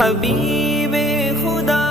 हबीब खुदा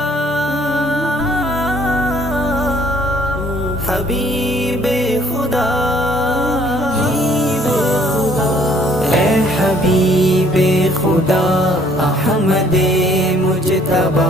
हबीब खुदा। हबीब खुदा। अहमद मुजतबा।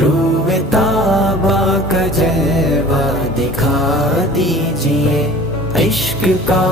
रूह ताबा का जलवा दिखा दीजिए। इश्क का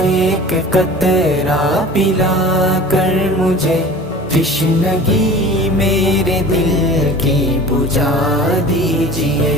एक कतरा पिला कर मुझे। कृष्णगी मेरे दिल की बुझा दीजिए।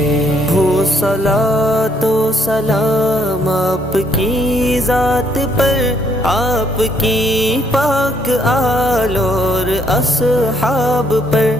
हो सला तो सलाम आपकी जात पर, आपकी पाक आलोर असहाब पर।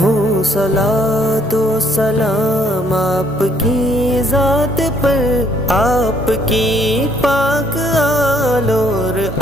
हो सला तो सलाम आपकी जात पर, आपकी पाक आलोर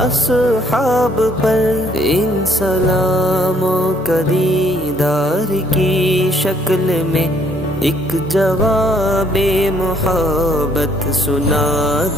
असहाब पर इन सलामों कदीदार की शक्ल में एक जवाब मोहब्बत सुना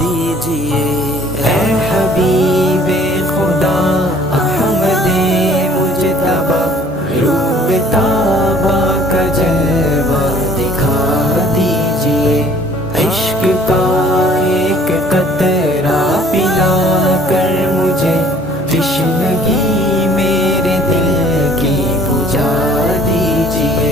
दीजिए।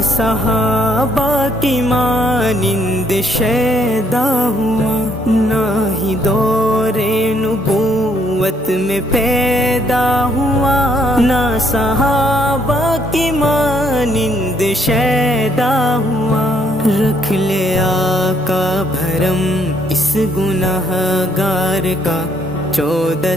सहाबा की मानिंद शैदा हुआ। ना ही दौरे नुबूवत में पैदा हुआ। ना सहाबा की मानिंद शैदा हुआ। रख ले आका भरम इस गुनाहगार का। चौदह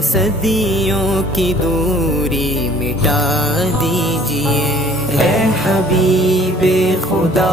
सदियों की दूरी मिटा दीजिए। ए हबीब खुदा,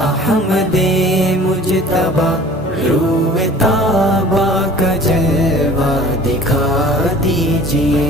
अहमद मुजतबा, रूह ताबा का जलवा दिखा दीजिए।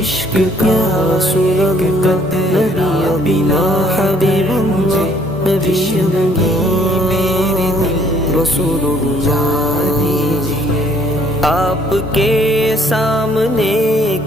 इश्क का एक कतरा बिना हबीब मुझे कृष्णगी मेरे दिल बुझा दीजिए। आपके सामने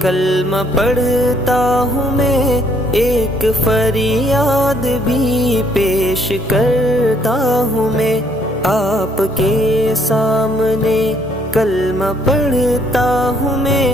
कलमा पढ़ता हूँ मैं। एक फरियाद भी पेश करता हूँ मैं। आपके सामने कलमा पढ़ता हूँ मैं।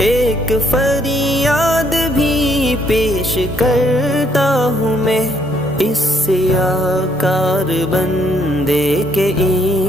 एक फरियाद भी पेश करता हूँ मैं। इससे आकार बंदे के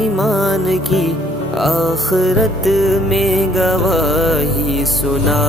ईमान की आखरत में गवाही सुना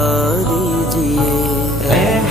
दीजिए।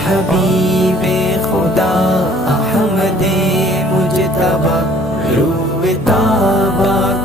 हबीब खुदा, अहमद मुजतबा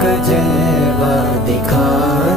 का जलवा दिखा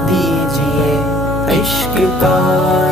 दीजिए। इश्क का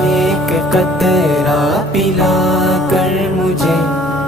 एक कतरा पिला कर मुझे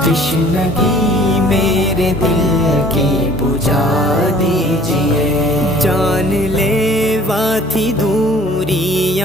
कृष्णगी मेरे दिल की बुझा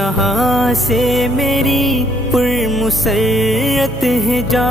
यहाँ से मेरी पुरमुसरत है, जा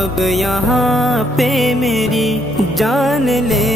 अब यहाँ पे मेरी जान ले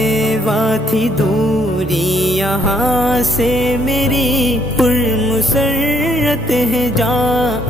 थी दूरी यहाँ से मेरी पुरमुसरत है, जा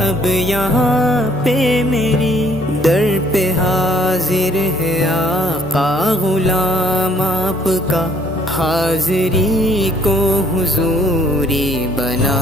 अब यहाँ पे मेरी दर पे हाजिर है आका, गुलाम आपका। हाजिरी को हुजूरी बना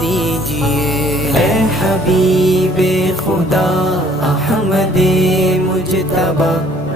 दीजिए। हबीब खुदा अहमद मुजतबा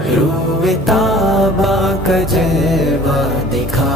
रूह ताबा का जलवा दिखा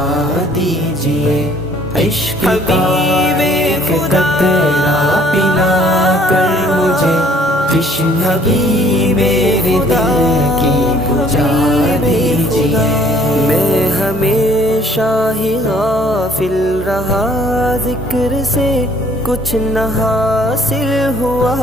दीजिए। इश्क का एक कतरा पिला कर मुझे। कृष्णगी मेरे दिल की बुझा दीजिए। मैं हमेशा ही गाफिल रहा, ज़िक्र से कुछ न हासिल हुआ।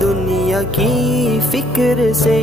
दुनिया की फ़िक्र से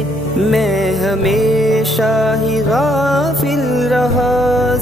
मैं हमेशा ही गाफिल रहा,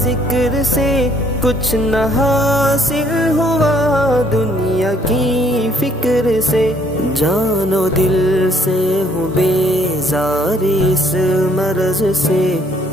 ज़िक्र से कुछ न हासिल हुआ दुनिया की फ़िक्र से। जानो दिल से हूँ बेजार इस मर्ज से।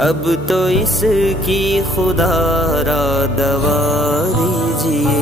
अब तो इसकी खुदा रा दवा दीजिए।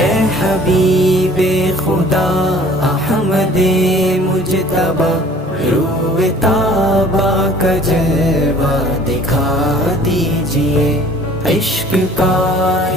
ए हबीबे खुदा, अहमद मुजतबा रूए ताबा का जलवा दिखा दीजिए। इश्क का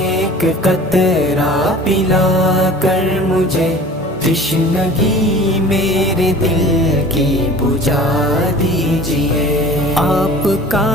एक कतरा पिला कर मुझे तृष्णगी मेरे दिल की बुझा दीजिए। आपका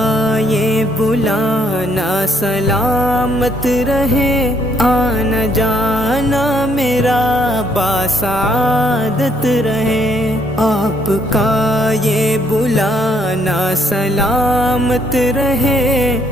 ये बुलाना सलामत रहे, आना जाना मेरा बासादत रहे। आपका ये बुलाना सलामत रहे।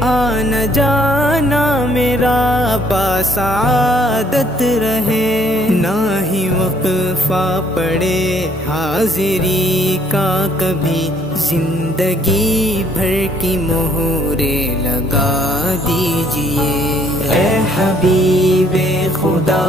आना जाना मेरा बासादत रहे। ना ही वक्फा पड़े हाजिरी का, कभी ज़िंदगी भर की मोहरे लगा दीजिए। हबीबे खुदा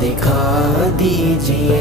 दिखा दीजिए।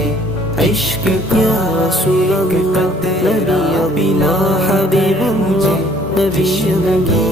इश्क का एक कतरा पिला हबीब मुझे तृष्णगी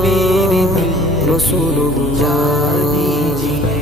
मेरे दिल दीजिए।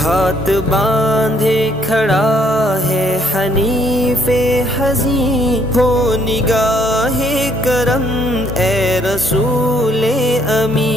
हाथ बांधे खड़ा है हनीफे हजी हो निगाहे करम ए रसूले अमी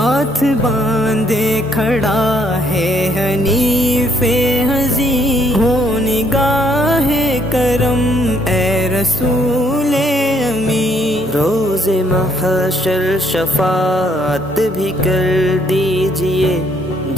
हाथ बांधे खड़ा है हनीफे हजी हो निगाहे करम ए रसूले अमी रोज़े महशर शफात भी कर दीजिए,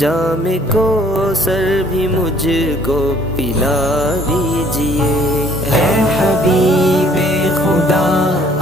जाम को सर भी मुझको पिला दीजिए। हबीबे खुदा,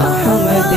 अहमद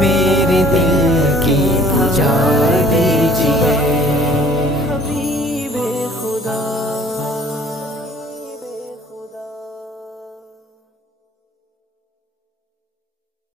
मेरे दिल की बुझा